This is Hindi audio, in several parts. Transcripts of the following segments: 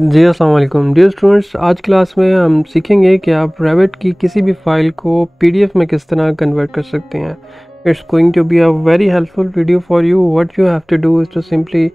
जी, अस्सलाम डियर स्टूडेंट्स आज क्लास में हम सीखेंगे कि आप रेविट की किसी भी फ़ाइल को पीडीएफ में किस तरह कन्वर्ट कर सकते हैं। It's going to be a very helpful video for you what you have to do is to simply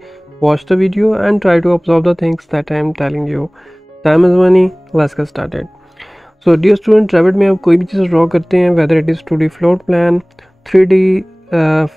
watch the video and try to observe the things that I am telling you time is money let's get started so dear student Revit में आप कोई भी चीज़ ड्रॉ करते हैं whether it is two D floor plan three D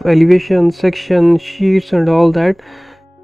elevation section sheets and all that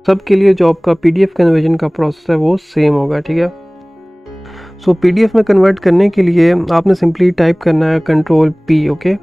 सब के लिए जो आपका पी डी कन्वर्जन का प्रोसेस है वो सेम होगा ठीक है? सो so, पी में कन्वर्ट करने के लिए आपने सिंपली टाइप करना है control P okay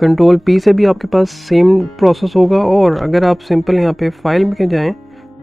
control P से भी आपके पास सेम प्रोसेस होगा और अगर आप सिंपल यहाँ पे फ़ाइल में जाएँ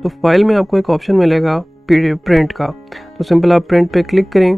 तो फ़ाइल में आपको एक ऑप्शन मिलेगा प्रिंट का। तो सिंपल आप प्रिंट पे क्लिक करें।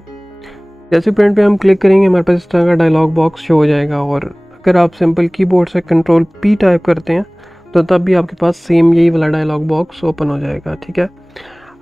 जैसे प्रिंट पे हम क्लिक करेंगे हमारे पास इस तरह का डायलॉग बॉक्स शो हो जाएगा और अगर आप सिंपल कीबोर्ड से कंट्रोल पी टाइप करते हैं तो तब भी आपके पास सेम यही वाला डायलॉग बॉक्स ओपन हो जाएगा, ठीक है?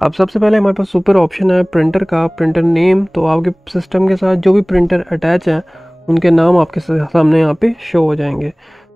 अब सबसे पहले हमारे पास सुपर ऑप्शन है प्रिंटर का प्रिंटर नेम तो आपके सिस्टम के साथ जो भी प्रिंटर अटैच हैं, उनके नाम आपके सामने यहाँ पे शो हो जाएँगे।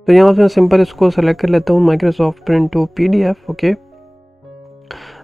तो यहाँ से सिंपल इसको सेलेक्ट कर लेता हूँ Microsoft print to P okay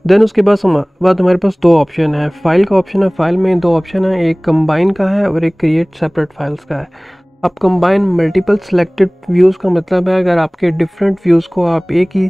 then उसके बाद बाद हमारे पास दो ऑप्शन है। फ़ाइल का ऑप्शन है फ़ाइल में दो ऑप्शन है, एक कंबाइन का है और एक क्रिएट सेपरेट फाइल्स का है। अब कंबाइन मल्टीपल सेलेक्टेड व्यूज़ का मतलब है, अगर आपके डिफरेंट व्यूज़ को आप एक ही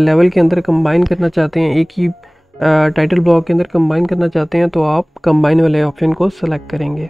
लेवल के अंदर कंबाइन करना चाहते हैं, एक ही टाइटल ब्लॉक के अंदर कंबाइन करना चाहते हैं तो आप कंबाइन वाले ऑप्शन को सेलेक्ट करेंगे।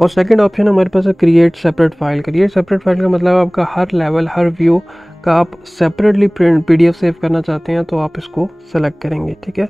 और सेकंड ऑप्शन हमारे पास है create separate file create separate file का मतलब आपका हर लेवल हर व्यू का आप सेपरेटली प्रिंट पी सेव करना चाहते हैं तो आप इसको सेलेक्ट करेंगे, ठीक है?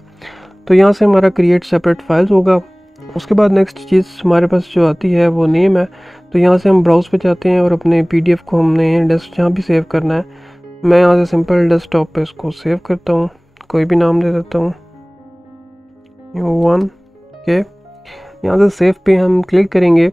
तो यहाँ से हमारा क्रिएट सेपरेट फाइल्स होगा। उसके बाद नेक्स्ट चीज़ हमारे पास जो आती है वो नेम है। तो यहाँ से हम ब्राउज़ पे जाते हैं और अपने पीडीएफ को हमने डेस्क जहाँ भी सेव करना है, मैं यहाँ से सिंपल डेस्कटॉप पे इसको सेव करता हूँ। कोई भी नाम दे देता हूँ। वन के यहाँ से सेव पे हम क्लिक करेंगे।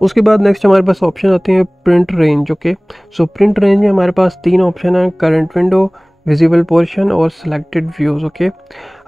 उसके बाद नेक्स्ट हमारे पास ऑप्शन आते हैं print range okay so print range में हमारे पास तीन ऑप्शन हैं करंट विंडो विजिबल पोर्शन और सिलेक्टेड व्यूज़ ओके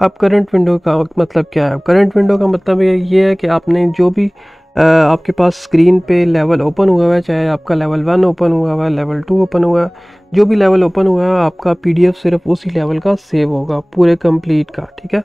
अब करंट विंडो का मतलब क्या है? करंट विंडो का मतलब ये है कि आपने जो भी आपके पास स्क्रीन पे लेवल ओपन हुआ है, चाहे आपका लेवल वन ओपन हुआ हुआ है लेवल टू ओपन हुआ है, जो भी लेवल ओपन हुआ है, आपका पीडीएफ सिर्फ़ उसी लेवल का सेव होगा, पूरे कंप्लीट का, ठीक है?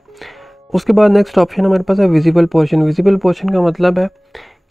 उसके बाद नेक्स्ट ऑप्शन हमारे पास है विजिबल पोर्शन विजिबल पोर्शन का मतलब है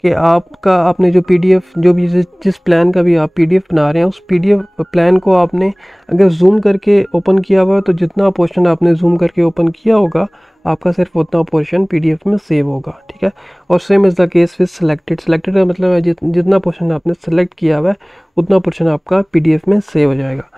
कि आपका आपने जो पीडीएफ जो भी जिस प्लान का भी आप पीडीएफ बना रहे हैं उस पीडीएफ प्लान को आपने अगर जूम करके ओपन किया हुआ तो जितना पोर्शन आपने जूम करके ओपन किया होगा आपका सिर्फ़ उतना पोर्शन पीडीएफ में सेव होगा ठीक है? और same is the case with selected selected का मतलब है जित, जितना पोर्शन आपने सेलेक्ट किया हुआ है उतना पोर्शन आपका पीडीएफ में सेव हो जाएगा।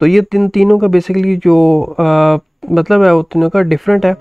तो ये तीन तीनों का बेसिकली जो आ, मतलब है तीनों का डिफरेंट है।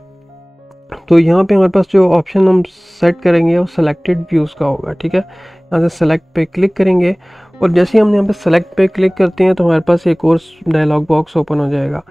तो यहाँ पे हमारे पास जो ऑप्शन हम सेट करेंगे, वो सेलेक्टेड व्यूज़ का होगा, ठीक है? यहाँ से सेलेक्ट पे क्लिक करेंगे और जैसे ही हम यहाँ पे सेलेक्ट पे क्लिक करते हैं तो हमारे पास एक और डायलॉग बॉक्स ओपन हो जाएगा।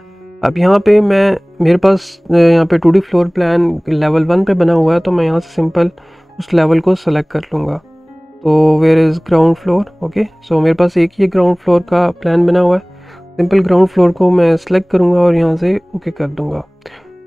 अब यहाँ पे मैं, मेरे पास यहाँ पे two floor plan level one पे बना हुआ है तो मैं यहाँ से सिंपल उस लेवल को सेलेक्ट कर लूँगा। तो where is ground floor okay so मेरे पास एक ही ग्राउंड फ्लोर का प्लान बना हुआ है। सिंपल ग्राउंड फ्लोर को मैं सेलेक्ट करूँगा और यहाँ से ओके okay कर दूँगा।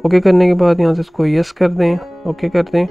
ओके करने के बाद यहाँ से इसको यस कर दें। ओके कर दें।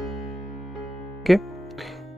ओके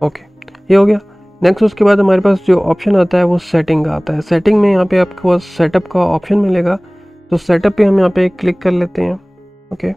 ओके ये हो गया। नेक्स्ट उसके बाद हमारे पास जो ऑप्शन आता है, वो सेटिंग का आता है। सेटिंग में यहाँ पे आपको पास सेटअप का ऑप्शन मिलेगा। तो सेटअप पे हम यहाँ पे क्लिक कर लेते हैं। ओके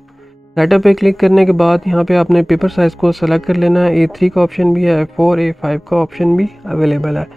सेटअप पे क्लिक करने के बाद यहाँ पे आपने पेपर साइज़ को सेलेक्ट कर लेना है। ए थ्री का ऑप्शन भी है ए फोर ए फाइव का ऑप्शन भी अवेलेबल है।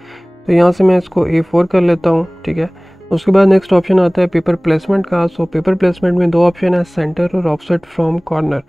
तो यहाँ से मैं इसको ए फोर कर लेता हूँ, ठीक है? उसके बाद नेक्स्ट ऑप्शन आता है पेपर प्लेसमेंट का। सो पेपर प्लेसमेंट में दो ऑप्शन है सेंटर और ऑफसेट फ्रॉम कॉर्नर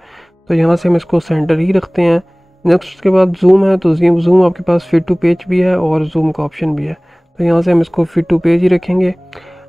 तो यहाँ से हम इसको सेंटर ही रखते हैं। नेक्स्ट उसके बाद जूम है तो जूम जूम आपके पास फिट टू पेज भी है और जूम का ऑप्शन भी है। तो यहाँ से हम इसको फिट टू पेज ही रखेंगे।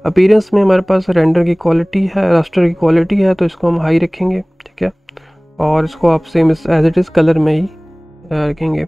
अपीरेंस में हमारे पास रेंडर की क्वालिटी है रास्टर की क्वालिटी है तो इसको हम हाई रखेंगे, ठीक है? और इसको आप same as it is colour में ही रखेंगे।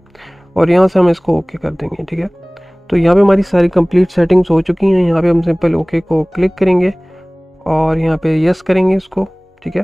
और यहाँ से हम इसको ओके कर देंगे, ठीक है? तो यहाँ पे हमारी सारी कंप्लीट सेटिंग्स हो चुकी हैं। यहाँ पे हम सिंपल ओके को क्लिक करेंगे और यहाँ पे यस करेंगे इसको, ठीक है?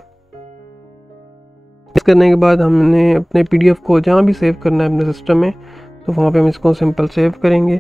यस करने के बाद हमने अपने पीडीएफ को जहाँ भी सेव करना है अपने सिस्टम में तो वहाँ पे हम इसको सिंपल सेव करेंगे।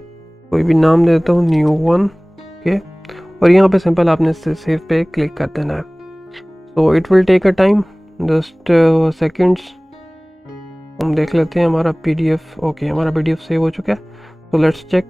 कोई भी नाम दे देता हूँ न्यू वन ओके और यहाँ पे सिंपल आपने सेव पे क्लिक कर देना है। So it will take a time just seconds हम देख लेते हैं हमारा पीडीएफ ओके हमारा पीडीएफ सेव हो चुका है। So, let's check.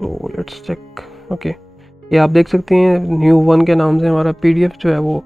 So let's check. Okay ये आप देख सकते हैं न्यू वन के नाम से हमारा पीडीएफ जो है वो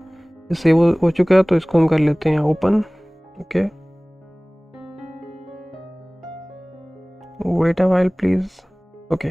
सेव हो चुका है तो इसको हम कर लेते हैं open okay wait a while please okay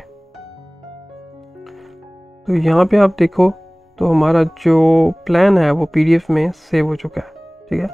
तो यहाँ पे आप देखो तो हमारा जो प्लान है वो पीडीएफ में सेव हो चुका है, ठीक है?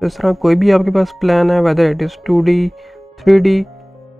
तो इस तरह कोई भी आपके पास प्लान है whether it is two D three D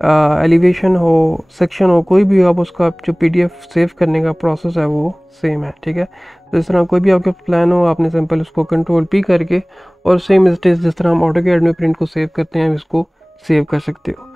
elevation हो सेक्शन हो, कोई भी हो, आप उसका जो पीडीएफ सेव करने का प्रोसेस है वो सेम है, ठीक है? तो इस तरह कोई भी आपके प्लान हो, आपने सिंपल उसको कंट्रोल पी करके और सेम स्टेज जिस तरह हम ऑटो के में प्रिंट को सेव करते हैं इसको सेव कर सकते हो।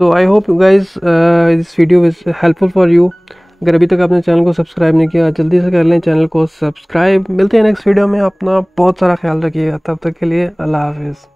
तो I hope guys this video is helpful for you अगर अभी तक आपने चैनल को सब्सक्राइब नहीं किया, जल्दी से कर लें चैनल को सब्सक्राइब मिलते हैं नेक्स्ट वीडियो में, अपना बहुत सारा ख्याल रखिएगा। तब तक के लिए अल्लाह हाफिज़।